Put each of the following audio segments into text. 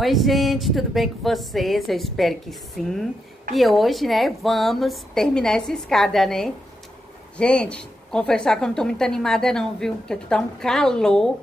Oi, gente, tudo bem com vocês? Eu espero que sim. E hoje, né, vamos terminar essa escada, né? Gente, confessar que eu não tô muito animada não, viu? Porque aqui tá um calor.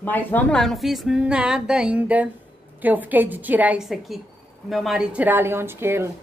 Mas vamos lá, eu não fiz nada ainda. Que eu fiquei de tirar isso aqui. Meu marido tirar ali onde que ele...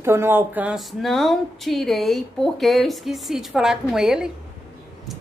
Que eu não alcanço. Não tirei porque eu esqueci de falar com ele.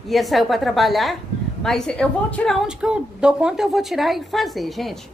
E ele saiu pra trabalhar. Mas eu vou tirar onde que eu dou conta, eu vou tirar e fazer, gente.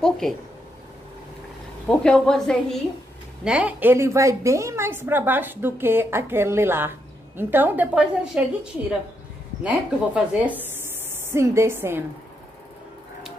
Por quê? Porque o bozerri, né, ele vai bem mais para baixo do que aquele lá. Então, depois ele chega e tira, né? Porque eu vou fazer assim, descendo.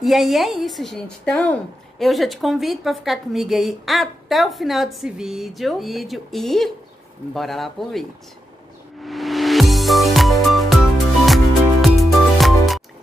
E aí é isso, gente. Então, eu já te convido para ficar comigo aí até o final desse vídeo. vídeo e bora lá pro vídeo.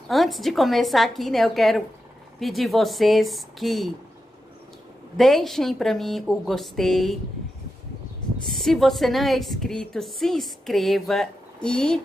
Antes de começar aqui, né, eu quero pedir vocês que deixem para mim o gostei. Se você não é inscrito, se inscreva e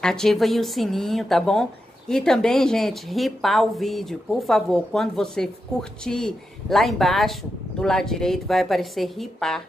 ativa aí o sininho, tá bom? E também, gente, ripar o vídeo, por favor, quando você curtir, lá embaixo, do lado direito, vai aparecer ripar.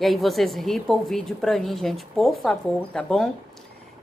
E aí vocês ripam o vídeo pra mim, gente, por favor, tá bom?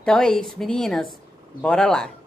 Então é isso, meninas, bora lá.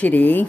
Tirei.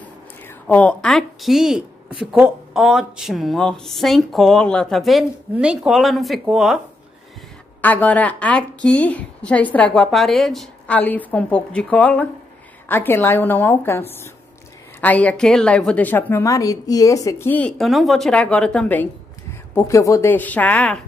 Ó, aqui ficou ótimo, ó, sem cola, tá vendo? Nem cola não ficou, ó. Agora, aqui já estragou a parede, ali ficou um pouco de cola. Aquele lá eu não alcanço. Aí, aquele lá eu vou deixar pro meu marido. E esse aqui eu não vou tirar agora também, porque eu vou deixar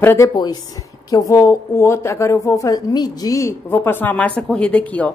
pra depois. Que eu vou, o outro, agora eu vou medir, vou passar uma massa corrida aqui, ó.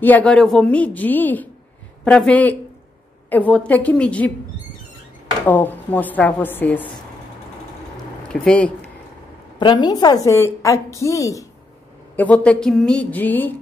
E agora eu vou medir para ver, eu vou ter que medir, ó, mostrar a vocês. Quer ver? Para mim fazer aqui, eu vou ter que medir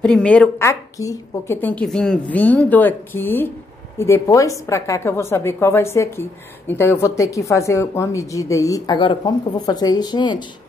primeiro aqui, porque tem que vir vindo aqui e depois pra cá que eu vou saber qual vai ser aqui. Então, eu vou ter que fazer uma medida aí. Agora, como que eu vou fazer isso, gente?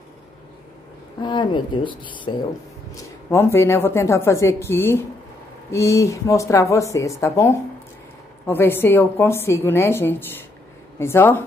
Ai, meu Deus do céu. Vamos ver, né? Eu vou tentar fazer aqui e mostrar a vocês, tá bom? Vamos ver se eu consigo, né, gente? Mas, ó,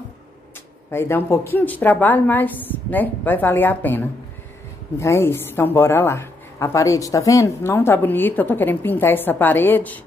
vai dar um pouquinho de trabalho, mas, né, vai valer a pena. Então, é isso. Então, bora lá. A parede, tá vendo? Não tá bonita, eu tô querendo pintar essa parede.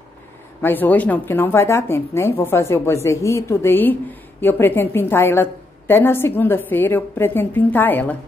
Mas hoje não, porque não vai dar tempo, né? Vou fazer o bozerri, tudo aí. E eu pretendo pintar ela até na segunda-feira, eu pretendo pintar ela.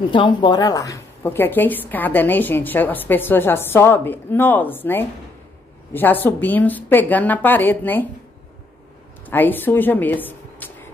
Então, bora lá. Porque aqui é escada, né, gente? As pessoas já sobem, nós, né? Já subimos pegando na parede, né? Aí suja mesmo.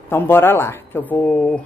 Então, bora lá, que eu vou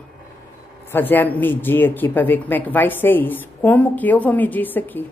fazer a medir aqui pra ver como é que vai ser isso. Como que eu vou medir isso aqui?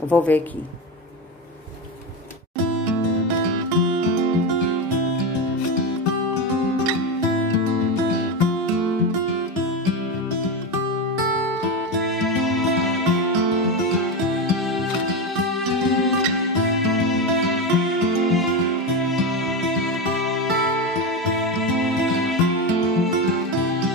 Eu vou ver aqui.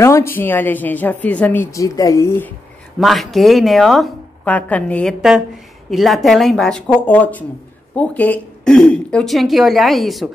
Prontinho, olha, gente, já fiz a medida aí. Marquei, né, ó, com a caneta. E lá até lá embaixo ficou ótimo. Porque eu tinha que olhar isso.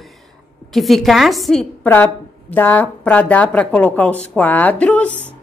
Que ficasse para dar para dar para colocar os quadros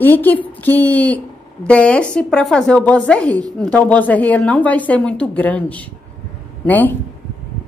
e que, que desse para fazer o bozerri. Então o bozerri ele não vai ser muito grande, né?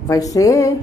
Vai ser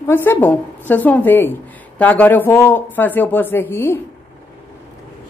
vai ser bom. Vocês vão ver aí. Então agora eu vou fazer o bozerri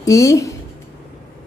e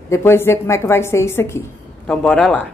depois ver como é que vai ser isso aqui. Então bora lá.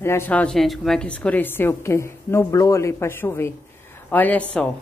Olha só, gente, como é que escureceu, porque nublou ali para chover. Olha só.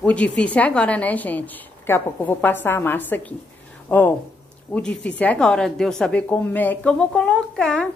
O difícil é agora, né, gente? Daqui a pouco eu vou passar a massa aqui. Ó, o difícil é agora de eu saber como é que eu vou colocar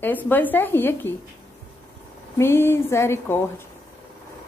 esse boizerri aqui. Misericórdia.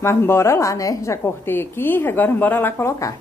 Mas bora lá, né? Já cortei aqui, agora bora lá colocar.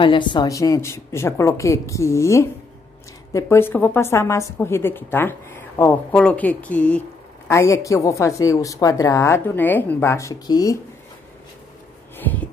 Olha só, gente, já coloquei aqui. Depois que eu vou passar a massa corrida aqui, tá? Ó, coloquei aqui. Aí aqui eu vou fazer os quadrados, né? Embaixo aqui.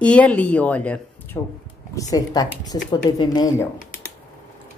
E ali, olha. Deixa eu consertar aqui pra vocês poderem ver melhor.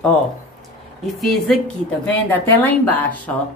Ó. E fiz aqui, tá vendo? Até lá embaixo, ó.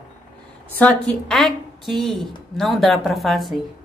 Só que aqui não dá pra fazer.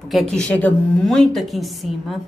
Porque aqui chega muito aqui em cima.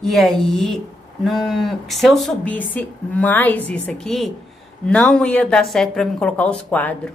E aí, não, se eu subisse mais isso aqui, não ia dar certo pra mim colocar os quadros.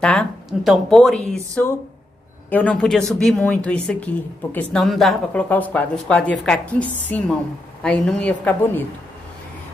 Tá? Então, por isso, eu não podia subir muito isso aqui. Porque senão não dava pra colocar os quadros. Os quadros iam ficar aqui em cima. Aí não ia ficar bonito.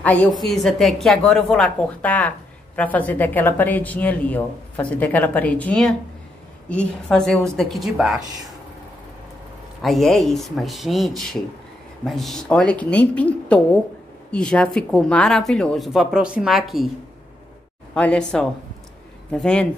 Aí eu fiz até aqui, agora eu vou lá cortar pra fazer daquela paredinha ali, ó. Fazer daquela paredinha e fazer os daqui de baixo. Aí é isso, mas gente, mas olha que nem pintou e já ficou maravilhoso. Vou aproximar aqui. Olha só, tá vendo?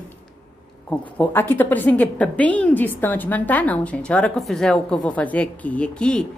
Aqui tá parecendo que tá bem distante, mas não tá não, gente. A hora que eu fizer o que eu vou fazer aqui e aqui,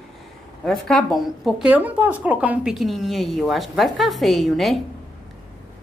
vai ficar bom. Porque eu não posso colocar um pequenininho aí, eu acho que vai ficar feio, né?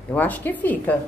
Eu acho que fica.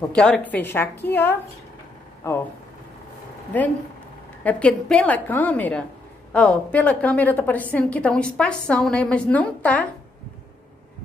Porque a hora que fechar aqui, ó, ó, vendo? É porque pela câmera, ó, pela câmera tá parecendo que tá um espação, né? Mas não tá.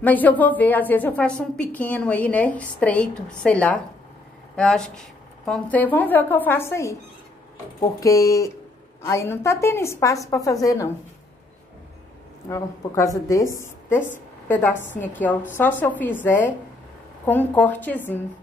Mas eu vou ver, às vezes eu faço um pequeno aí, né? Estreito, sei lá. Eu acho que, vamos, ter, vamos ver o que eu faço aí. Porque aí não tá tendo espaço pra fazer, não. Ó, por causa desse, desse pedacinho aqui, ó. Só se eu fizer com um cortezinho.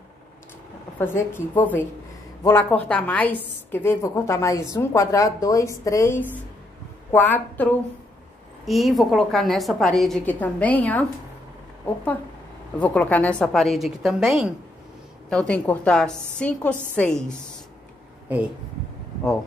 Vou fazer aqui, vou ver. Vou lá cortar mais, quer ver? Vou cortar mais um quadrado, dois, três, quatro. E vou colocar nessa parede aqui também, ó. Opa! Eu vou colocar nessa parede aqui também. Então, tenho que cortar cinco, seis. É, ó.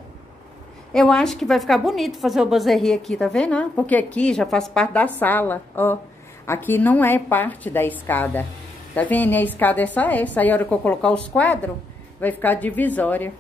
Eu acho que vai ficar bonito fazer o bozerri aqui, tá vendo? Porque aqui já faz parte da sala, ó. Aqui não é parte da escada. Tá vendo? A escada é só essa. Aí a hora que eu colocar os quadros, vai ficar divisória.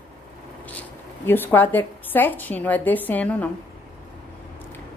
E os quadros é certinho, não é descendo, não.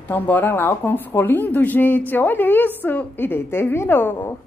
Então, bora lá. Olha como ficou lindo, gente. Olha isso. Daí terminou.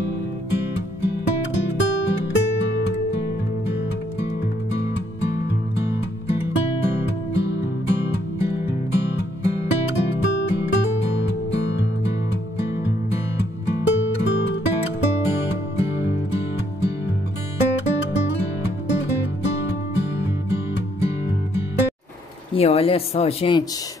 Olha só, gente.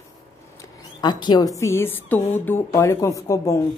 Aqui eu fiz tudo. Olha como ficou bom.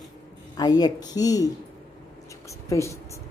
Aí aqui,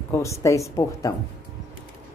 encostar esse portão.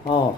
Ó.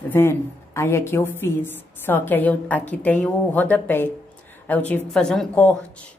Tá vendo? Aí aqui eu fiz. Só que aí eu, aqui tem o rodapé. Aí eu tive que fazer um corte.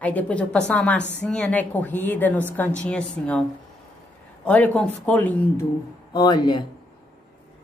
Aí depois eu passei uma massinha, né, corrida nos cantinhos assim, ó. Olha como ficou lindo. Olha.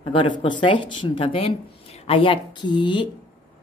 Agora ficou certinho, tá vendo? Aí aqui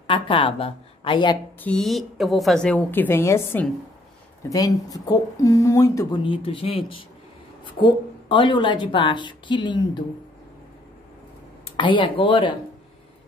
acaba. Aí aqui eu vou fazer o que vem assim. Tá vendo? Ficou muito bonito, gente. Ficou, olha o lá de baixo, que lindo. Aí agora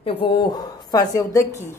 eu vou fazer o daqui.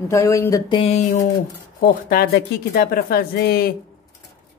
Então eu ainda tenho cortado aqui que dá pra fazer,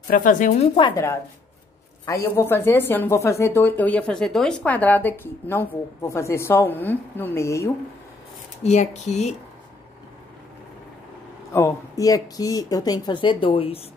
pra fazer um quadrado. Aí eu vou fazer assim, eu não vou fazer dois, eu ia fazer dois quadrados aqui, não vou. Vou fazer só um no meio. E aqui, ó, e aqui eu tenho que fazer dois.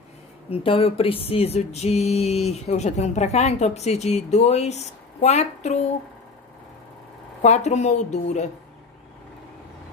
Então eu preciso de, eu já tenho um pra cá, então eu preciso de dois, quatro, quatro molduras.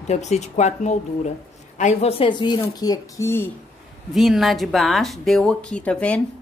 Então eu preciso de quatro molduras. Aí vocês viram que aqui, vindo lá de baixo, deu aqui, tá vendo?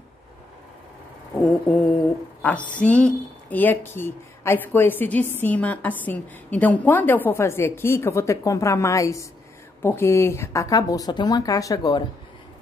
O, o assim e aqui. Aí ficou esse de cima assim. Então, quando eu for fazer aqui, que eu vou ter que comprar mais, porque acabou, só tem uma caixa agora.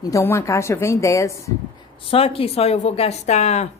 Então, uma caixa vem 10. Só que só eu vou gastar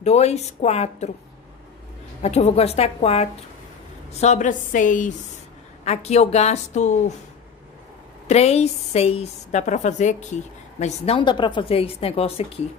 2, 4. Aqui eu vou gastar 4. Sobra 6. Aqui eu gasto 3, 6. Dá pra fazer aqui. Mas não dá pra fazer esse negócio aqui.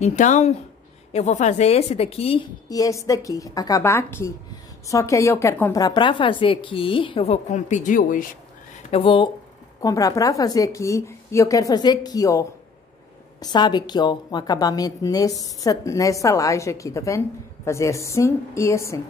Então, eu vou fazer esse daqui e esse daqui, acabar aqui. Só que aí eu quero comprar pra fazer aqui, eu vou pedir hoje. Eu vou comprar pra fazer aqui e eu quero fazer aqui, ó. Sabe aqui, ó, um acabamento nessa, nessa laje aqui, tá vendo? Fazer assim e assim.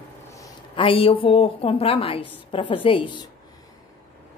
Aí eu vou comprar mais pra fazer isso.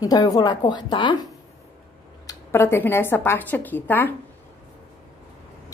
Então eu vou lá cortar pra terminar essa parte aqui, tá?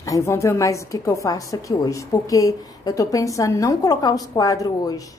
Aí vamos ver mais o que, que eu faço aqui hoje. Porque eu tô pensando em não colocar os quadros hoje.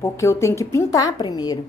Porque eu tenho que pintar primeiro,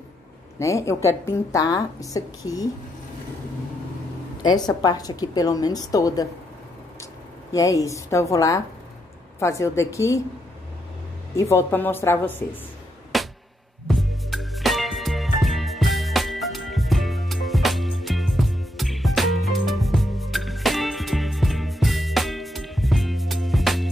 né? Eu quero pintar isso aqui. Essa parte aqui, pelo menos, toda. E é isso. Então, eu vou lá fazer o daqui e volto pra mostrar a vocês.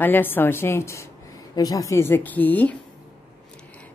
Olha só, gente, eu já fiz aqui.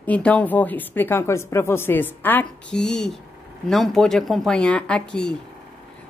Então, vou explicar uma coisa pra vocês. Aqui, não pôde acompanhar aqui.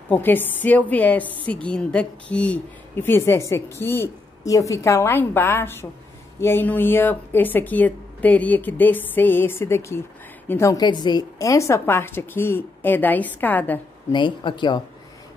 Porque se eu viesse seguindo daqui e fizesse aqui, ia ficar lá embaixo. E aí não ia, esse aqui ia- teria que descer esse daqui. Então, quer dizer, essa parte aqui é da escada, né? Aqui, ó.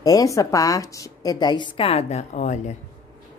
Essa parte é da escada, olha.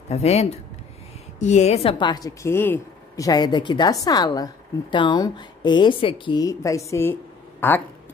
Tá vendo? E essa parte aqui já é daqui da sala. Então, esse aqui vai ser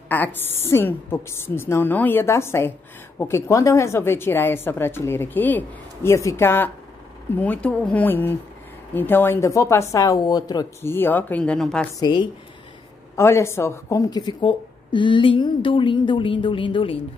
assim, porque senão não ia dar certo. Porque quando eu resolver tirar essa prateleira aqui, ia ficar muito ruim. Então, ainda vou passar o outro aqui, ó, que eu ainda não passei. Olha só como que ficou lindo, lindo, lindo, lindo, lindo.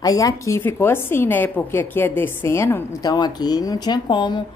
Aí aqui ficou assim, né? Porque aqui é descendo, então aqui não tinha como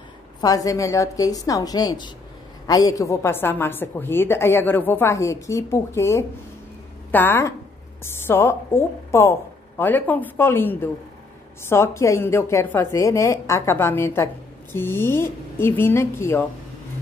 fazer melhor do que isso não, gente. Aí aqui eu vou passar a massa corrida, aí agora eu vou varrer aqui porque tá só o pó. Olha como ficou lindo. Só que ainda eu quero fazer, né, acabamento aqui e vindo aqui, ó,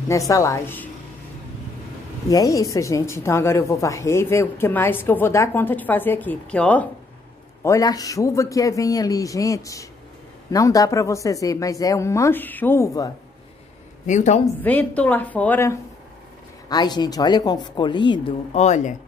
nessa laje. E é isso, gente. Então agora eu vou varrer e ver o que mais que eu vou dar conta de fazer aqui. Porque, ó, olha a chuva que é, vem ali, gente. Não dá pra vocês verem, mas é uma chuva. Viu? Tá um vento lá fora. Ai, gente, olha como ficou lindo. Olha,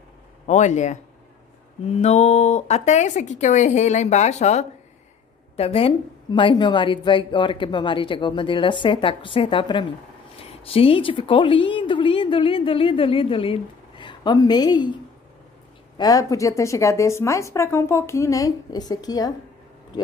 olha. No... Até esse aqui que eu errei lá embaixo, ó. Tá vendo? Mas meu marido vai... A hora que meu marido chegou, eu mandei ele acertar, consertar pra mim. Gente, ficou lindo, lindo, lindo, lindo, lindo, lindo. Amei. É, podia ter chegado desse mais pra cá um pouquinho, né? Esse aqui, ó.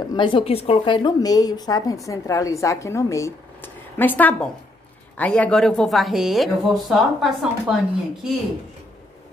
Mas eu quis colocar ele no meio, sabe? Pra gente centralizar aqui no meio. Mas tá bom. Aí agora eu vou varrer. Eu vou só passar um paninho aqui,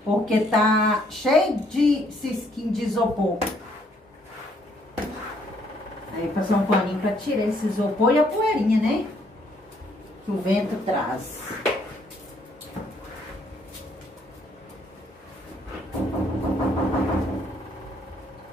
porque tá cheio de cisquinho de isopor. Aí passar um paninho pra tirar esse isopor e a poeirinha, né? Que o vento traz.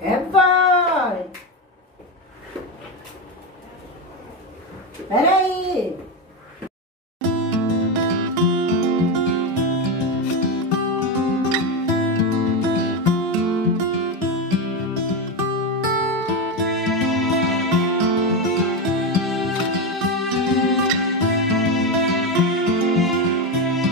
É, vai! Peraí!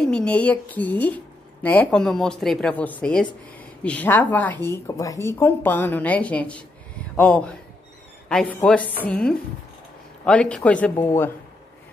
Terminei aqui, né? Como eu mostrei pra vocês. Já varri, varri com pano, né, gente? Ó, aí ficou assim. Olha que coisa boa.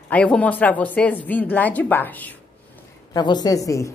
Aí eu vou mostrar vocês vindo lá de baixo. Pra vocês verem.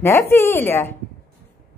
Né, filha?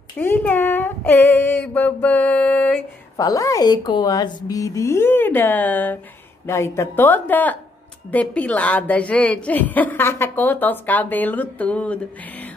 Filha! Ei, mamãe! Fala aí com as meninas! Daí tá toda depilada, gente. Cortou os cabelos tudo.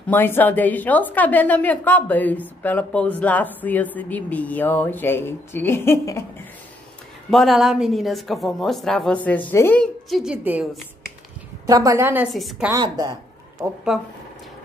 Mãe só deixou os cabelos na minha cabeça pra ela pôr os lacinhos assim de mim, ó, gente. Bora lá, meninas, que eu vou mostrar a vocês. Gente de Deus! Trabalhar nessa escada... Opa!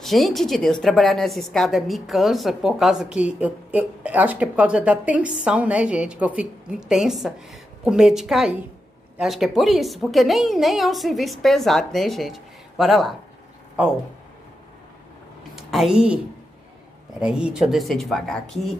Gente de Deus, trabalhar nessa escada me cansa por causa que... Eu, eu acho que é por causa da tensão, né, gente? Que eu fico intensa, com medo de cair. Acho que é por isso. Porque nem, nem é um serviço pesado, né, gente? Bora lá. Ó. Aí... Peraí, deixa eu descer devagar aqui.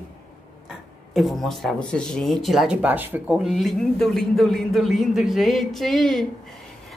Eu vou mostrar pra vocês, gente, lá de baixo ficou lindo, lindo, lindo, lindo, gente.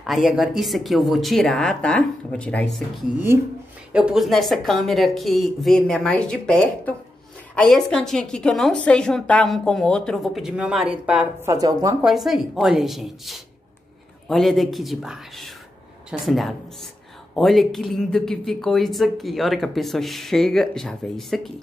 Aí agora, isso aqui eu vou tirar, tá? Eu vou tirar isso aqui. Eu pus nessa câmera que vê mais de perto. Aí esse cantinho aqui que eu não sei juntar um com o outro, eu vou pedir meu marido para fazer alguma coisa aí. Olha, gente. Olha daqui de baixo. Deixa eu acender a luz. Olha que lindo que ficou isso aqui. A hora que a pessoa chega, já vê isso aqui.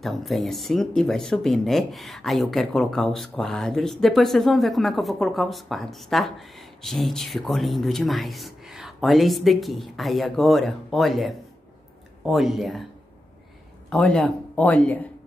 Então, vem assim e vai subindo, né? Aí eu quero colocar os quadros. Depois vocês vão ver como é que eu vou colocar os quadros, tá? Gente, ficou lindo demais. Olha isso daqui. Aí agora, olha. Olha. Olha, olha.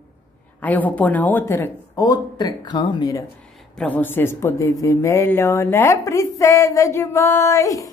Aí eu vou pôr na outra, outra câmera pra vocês poderem ver melhor, né, princesa de mãe?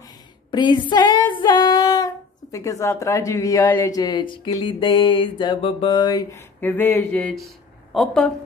princesa! Fica só atrás de mim, olha, gente. Que lindez da mamãe. Quer ver, gente? Opa!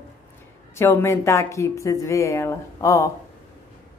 Deixa eu aumentar aqui pra vocês verem ela. Ó.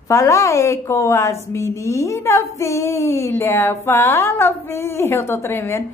Fala aí com as meninas, filha. Fala, filha. Eu tô tremendo.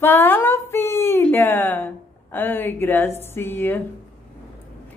Fala, filha. Ai, gracinha.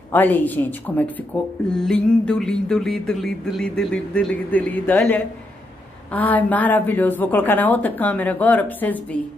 Olha aí, gente, como é que ficou lindo, lindo, lindo, lindo, lindo, lindo, lindo, lindo. Olha. Ai, maravilhoso. Vou colocar na outra câmera agora pra vocês verem.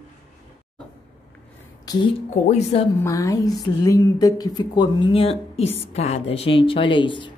Que coisa mais linda que ficou a minha escada, gente. Olha isso.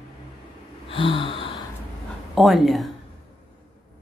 Olha.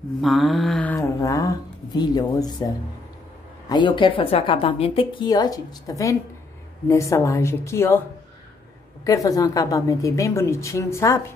Maravilhosa. Aí eu quero fazer o acabamento aqui, ó, gente. Tá vendo? Nessa laje aqui, ó. Eu quero fazer um acabamento aí bem bonitinho, sabe?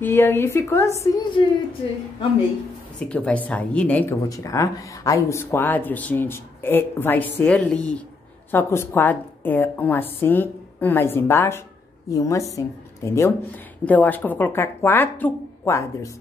E aí ficou assim, gente. Amei. Esse aqui vai sair, né? Que eu vou tirar. Aí os quadros, gente, é, vai ser ali. Só que os quadros é um assim, um mais embaixo e um assim, entendeu? Então eu acho que eu vou colocar quatro quadros.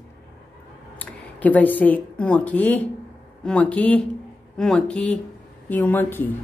Que vai ser um aqui, um aqui, um aqui e um aqui.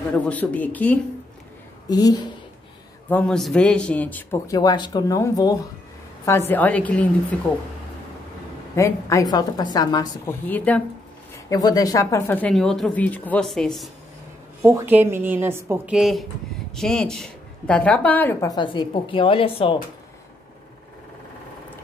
Agora eu vou subir aqui e vamos ver, gente, porque eu acho que eu não vou fazer. Olha que lindo que ficou. Né? Aí falta passar a massa corrida. Eu vou deixar para fazer em outro vídeo com vocês. Por quê, meninas? Porque, gente, dá trabalho para fazer. Porque, olha só,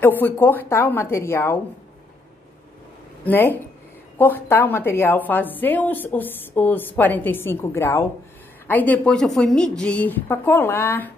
eu fui cortar o material, né? Cortar o material, fazer os, os, os 45 graus. Aí depois eu fui medir para colar.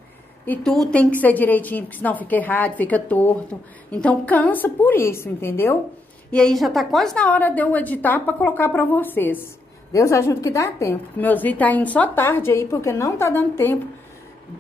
E tudo tem que ser direitinho, porque senão fica errado, fica torto. Então cansa por isso, entendeu? E aí já tá quase na hora de eu editar para colocar para vocês. Deus ajuda que dá tempo. Meus vídeos tá indo só tarde aí, porque não tá dando tempo.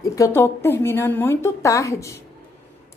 Porque eu tô terminando muito tarde.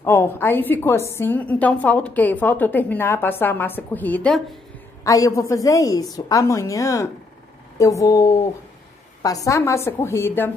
Ó, aí ficou assim. Então falta o quê? Falta eu terminar, passar a massa corrida. Aí eu vou fazer isso. Amanhã eu vou passar a massa corrida.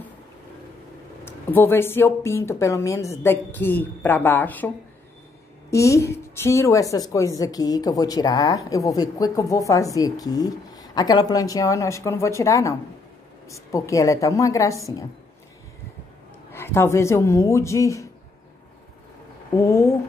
Vou ver se eu pinto pelo menos daqui pra baixo. E tiro essas coisas aqui que eu vou tirar. Eu vou ver o que, que eu vou fazer aqui. Aquela plantinha eu acho que eu não vou tirar, não. Porque ela é tão uma gracinha. Talvez eu mude o...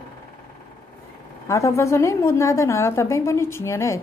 Ah, talvez eu nem mude nada, não. Ela tá bem bonitinha, né?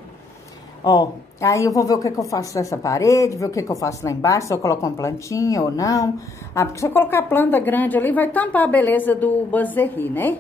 Ó, aí eu vou ver o que, que eu faço nessa parede, ver o que, que eu faço lá embaixo, se eu coloco uma plantinha ou não. Ah, porque se eu colocar planta grande ali, vai tampar a beleza do Bozerri, né?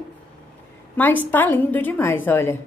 Mas tá lindo demais, olha.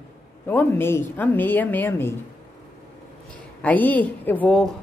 Eu amei, amei, amei, amei. Aí, eu vou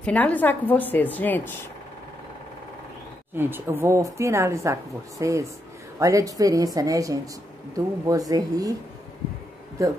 finalizar com vocês, gente. Gente, eu vou finalizar com vocês. Olha a diferença, né, gente? Do Bozerri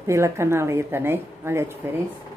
pela canaleta, né? Olha a diferença.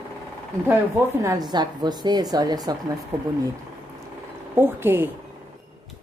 Então, eu vou finalizar com vocês. Olha só como ficou bonito. Por quê?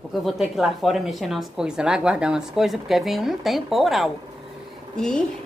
Porque eu vou ter que ir lá fora mexer nas coisas lá, guardar umas coisas, porque vem um temporal. E,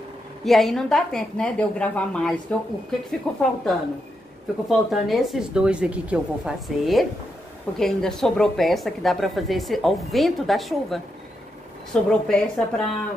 e aí não dá tempo, né, de eu gravar mais. Então, o que, que ficou faltando? Ficou faltando esses dois aqui que eu vou fazer, porque ainda sobrou peça que dá pra fazer esse... Ó, o vento da chuva. Sobrou peça pra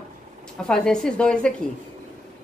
fazer esses dois aqui.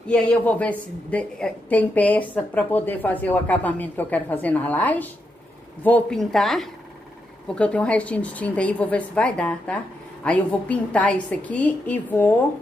E aí eu vou ver se eh, tem peça pra poder fazer o acabamento que eu quero fazer na laje. Vou pintar, porque eu tenho um restinho de tinta aí, vou ver se vai dar, tá? Aí eu vou pintar isso aqui e vou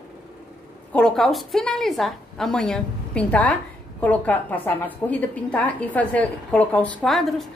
colocar os, finalizar amanhã, pintar, colocar, passar mais corrida, pintar e fazer, colocar os quadros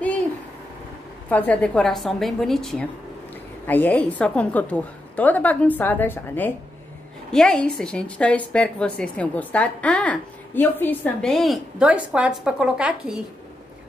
e fazer a decoração bem bonitinha. Aí é isso, ó como que eu tô toda bagunçada já, né? E é isso, gente. Então eu espero que vocês tenham gostado. Ah, e eu fiz também dois quadros para colocar aqui.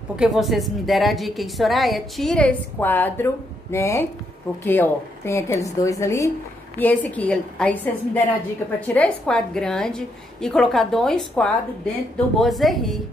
Porque vocês me deram a dica aí, Soraya, tira esse quadro, né? Porque, ó, tem aqueles dois ali e esse aqui. Aí vocês me deram a dica para tirar esse quadro grande e colocar dois quadros dentro do Bozerri,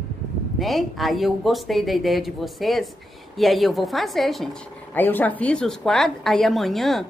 né? Aí eu gostei da ideia de vocês e aí eu vou fazer, gente. Aí eu já fiz os quadros, aí amanhã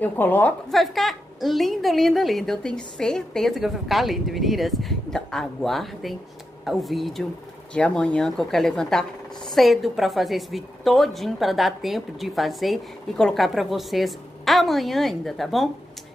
eu coloco, vai ficar lindo, lindo, lindo. Eu tenho certeza que vai ficar lindo, meninas. Então, aguardem o vídeo de amanhã, que eu quero levantar cedo para fazer esse vídeo todinho, para dar tempo de fazer e colocar para vocês amanhã ainda, tá bom?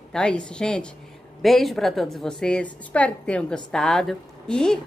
Então é isso, gente. Beijo para todos vocês. Espero que tenham gostado e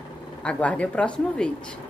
aguardem o próximo vídeo.